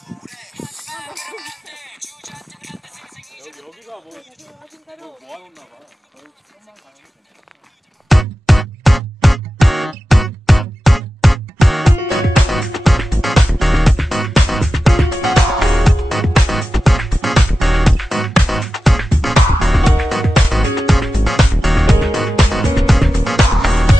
아, 여기, 여기가 뭐, 뭐, 뭐 하였나 봐. 만 가면